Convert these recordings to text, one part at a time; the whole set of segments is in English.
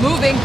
Moving.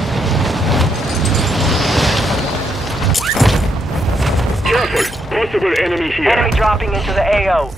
Careful! Possible enemy here. Enemy dropping into the AO.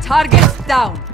Targets down.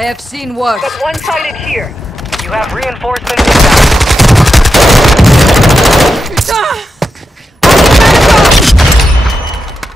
I have seen worse. But one-sided here. You have reinforcements inbound.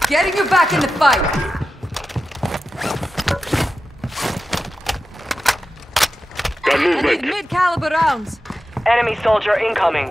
Getting you back in the fight. Got I need movement. mid-caliber rounds. Enemy soldier incoming.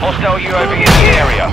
Hostile UAV in the area.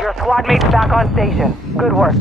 Your squad mate's back on station. Good work.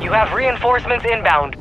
You have reinforcements inbound.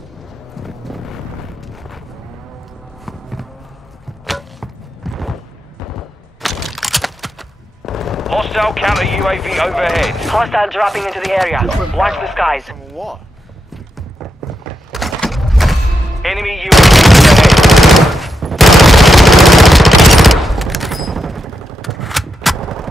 Hostile counter UAV overhead. Hostile dropping into the area. Watch the skies. What? Enemy UAV overhead.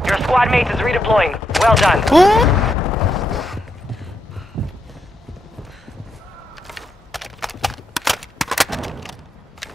Your squad mate is redeploying. Well done.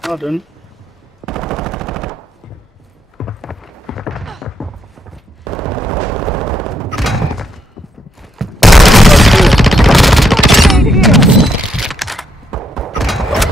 Well done.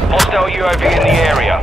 Hostile UAV in the area.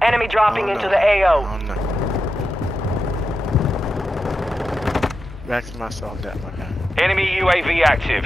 Enemy dropping into the AO. Oh no. Back to myself that my guy. Enemy UAV active.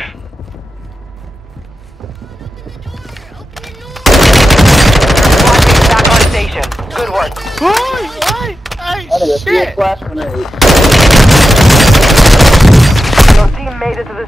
Back on station. Good work. Why? Why? Hey, I need a shit!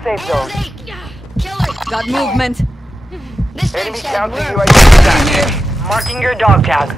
The safe zone. Got movement. Enemy counter UAV is active. Marking your dog tag.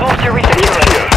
Move to resecure it.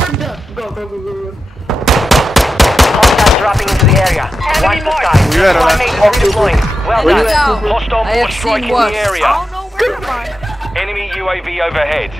Hostile dropping into the area. Watch the skies. We got it, Squad man. mate is redeploying. Well Enemy done. down. Hostile I mortar have strike seen in worse. the area. Enemy UAV overhead.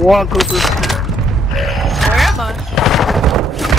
One Cooper. Where am I?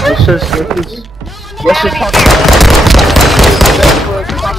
Let's just, let's just, let's just talk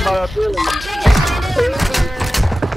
about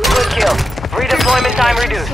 Good kill. Redeployment time reduced.